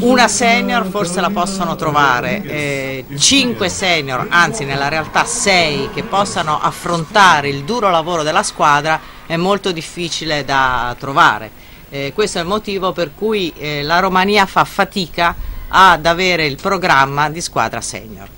Una senior forse la possono trovare, eh, 5 senior, anzi nella realtà 6 che possano affrontare il duro lavoro della squadra è molto difficile da trovare. Eh, questo è il motivo per cui eh, la Romania fa fatica ad avere il programma di squadra senior.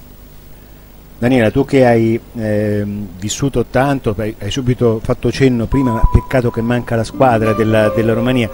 Daniela, tu che hai eh, vissuto tanto, hai subito fatto cenno prima, peccato che manca la squadra della, della Romania,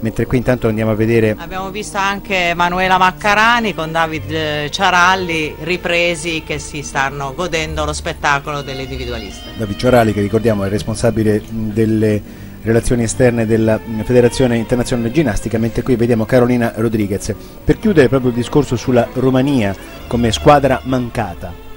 mentre qui intanto andiamo a vedere... Abbiamo visto anche Manuela Maccarani con David eh, Ciaralli ripresi che si stanno godendo lo spettacolo delle individualiste. David Ciaralli che ricordiamo è responsabile delle relazioni esterne della Federazione Internazionale Ginnastica, mentre qui vediamo Carolina Rodriguez. Per chiudere proprio il discorso sulla Romania come squadra mancata.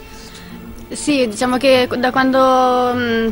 Sì, diciamo che da quando, mm,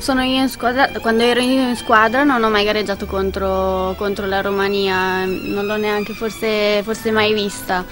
squadra, quando ero in squadra non ho mai gareggiato contro, contro la Romania, non l'ho neanche forse, forse mai vista.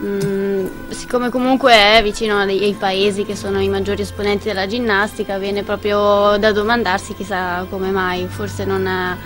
Mm, siccome comunque è vicino ai, ai paesi che sono i maggiori esponenti della ginnastica, viene proprio da domandarsi chissà come mai, forse non ha,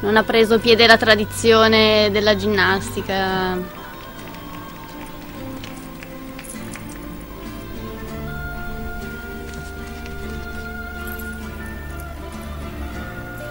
non ha preso piede la tradizione della ginnastica.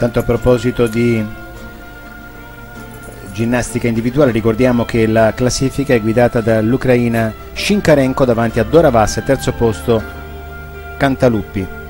Tanto a proposito di ginnastica individuale ricordiamo che la classifica è guidata dall'Ucraina Shinkarenko davanti a Dora Vass terzo posto Cantaluppi.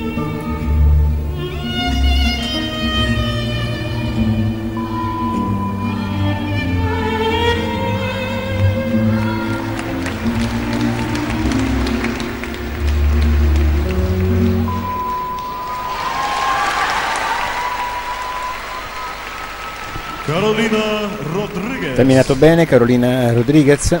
Carolina Rodriguez. Terminato bene Carolina Rodriguez.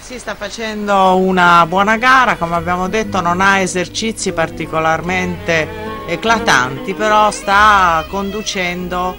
Si sta facendo una buona gara, come abbiamo detto non ha esercizi particolarmente eclatanti, però sta conducendo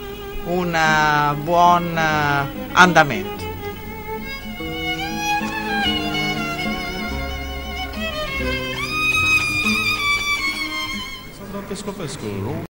un uh, buon uh, andamento. Pesco Pesco.